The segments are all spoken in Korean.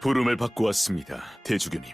부름을 받고 왔습니다, 대주교님.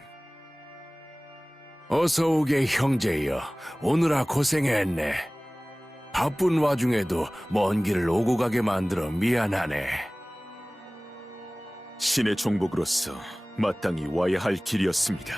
어서 오게 형제여. 오느라 고생했네. 바쁜 와중에도 먼 길을 오고 가게 만들어 미안하네. 신의 종복으로서 마땅히 와야 할 길이었습니다.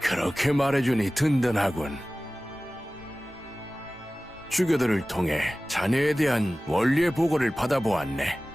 그렇게 말해주니 든든하군. 주교들을 통해 자네에 대한 원리의 보고를 받아보았네.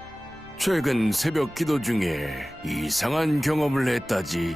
최근 새벽 기도 중에 이상한 경험을 했다지.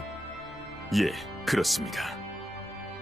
예, 그렇습니다.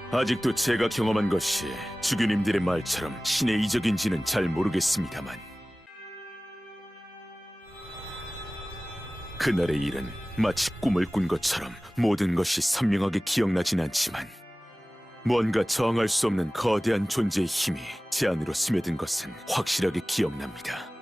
아직도 제가 경험한 것이 주교님들의 말처럼 신의 이적인지는 잘 모르겠습니다만. 그날의 일은 마치 꿈을 꾼 것처럼 모든 것이 선명하게 기억나진 않지만 뭔가 저항할 수 없는 거대한 존재의 힘이 제 안으로 스며든 것은 확실하게 기억납니다.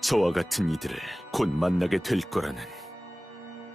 저와 같은 이들을 곧 만나게 될 거라는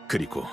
그리고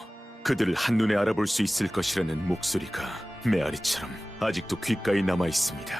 그들을 한눈에 알아볼 수 있을 것이라는 목소리가 메아리처럼 아직도 귓가에 남아 있습니다.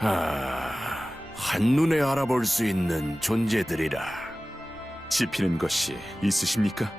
아, 한눈에 알아볼 수 있는 존재들이라. 짚히는 것이 있으십니까?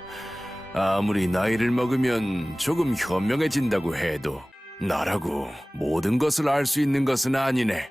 아무리 나이를 먹으면 조금 현명해진다고 해도 나라고 모든 것을 알 수 있는 것은 아니네.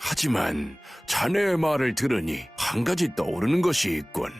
하지만 자네의 말을 들으니 한 가지 떠오르는 것이 있군.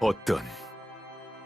어떤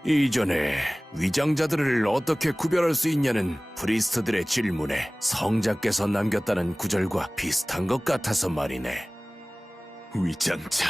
이전에 위장자들을 어떻게 구별할 수 있냐는 프리스트들의 질문에 성자께서 남겼다는 구절과 비슷한 것 같아서 말이네. 위장자?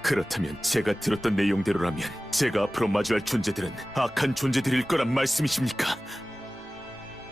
그렇다면 제가 들었던 내용대로라면 제가 앞으로 마주할 존재들은 악한 존재들일 거란 말씀이십니까?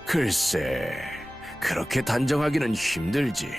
글쎄, 그렇게 단정하기는 힘들지.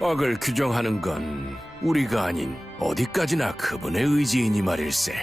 악을 규정하는 건 우리가 아닌 어디까지나 그분의 의지이니 말일세.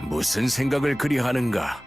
무슨 생각을 그리 하는가?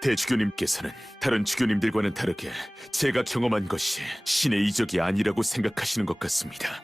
대주교님께서는 다른 주교님들과는 다르게 제가 경험한 것이 신의 이적이 아니라고 생각하시는 것 같습니다.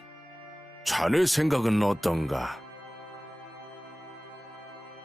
자네 생각은 어떤가?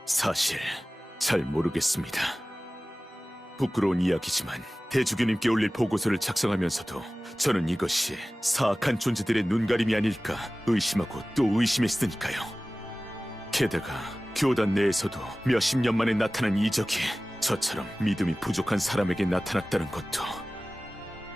사실 잘 모르겠습니다. 부끄러운 이야기지만 대주교님께 올릴 보고서를 작성하면서도 저는 이것이 사악한 존재들의 눈가림이 아닐까 의심하고 또 의심했으니까요. 게다가 교단 내에서도 몇십 년 만에 나타난 이적이 저처럼 믿음이 부족한 사람에게 나타났다는 것도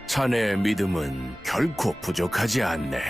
자네의 믿음은 결코 부족하지 않네.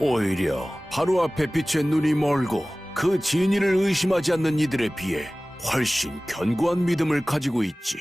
오히려 바로 앞에 빛의 눈이 멀고 그 진리를 의심하지 않는 이들에 비해 훨씬 견고한 믿음을 가지고 있지.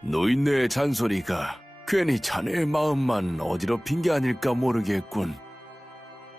노인네의 잔소리가 괜히 자네의 마음만 어지럽힌 게 아닐까 모르겠군.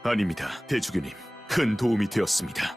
아닙니다, 대주교님. 큰 도움이 되었습니다.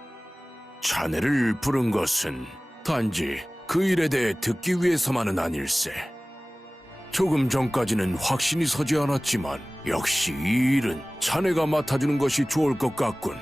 자네를 부른 것은 단지 그 일에 대해 듣기 위해서만은 아닐세. 조금 전까지는 확신이 서지 않았지만 역시 이 일은 자네가 맡아주는 것이 좋을 것 같군.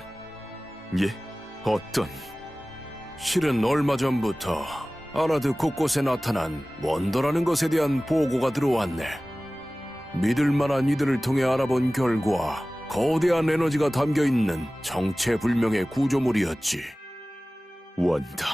예? 어떤 실은 얼마 전부터 아라드 곳곳에 나타난 원더라는 것에 대한 보고가 들어왔네. 믿을 만한 이들을 통해 알아본 결과 거대한 에너지가 담겨 있는 정체불명의 구조물이었지. 원더?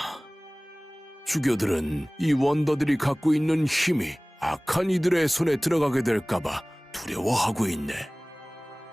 주교들은 이 원더들이 갖고 있는 힘이 악한 이들의 손에 들어가게 될까봐 두려워하고 있네.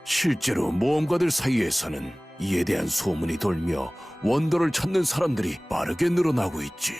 실제로 모험가들 사이에서는 이에 대한 소문이 돌며 원더를 찾는 사람들이 빠르게 늘어나고 있지.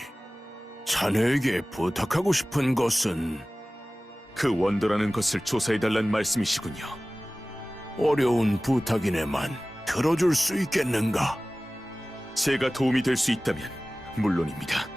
자네에게 부탁하고 싶은 것은 그 원더라는 것을 조사해달란 말씀이시군요. 어려운 부탁이네만 들어줄 수 있겠는가? 제가 도움이 될 수 있다면 물론입니다.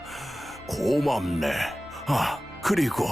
고맙네. 아, 그리고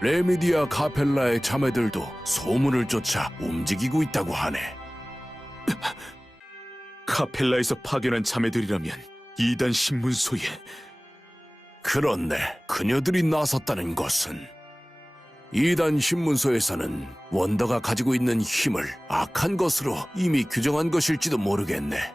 레미디아 카펠라의 자매들도 소문을 쫓아 움직이고 있다고 하네. 카펠라에서 파견한 자매들이라면 이단 신문소에 그렇네. 그녀들이 나섰다는 것은 이단 신문소에서는 원더가 가지고 있는 힘을 악한 것으로 이미 규정한 것일지도 모르겠네.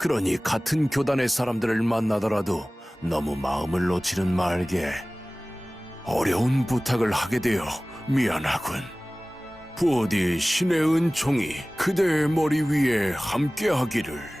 그러니 같은 교단의 사람들을 만나더라도 너무 마음을 놓치는 말게 어려운 부탁을 하게 되어 미안하군. 부디 신의 은총이 그대의 머리 위에 함께하기를.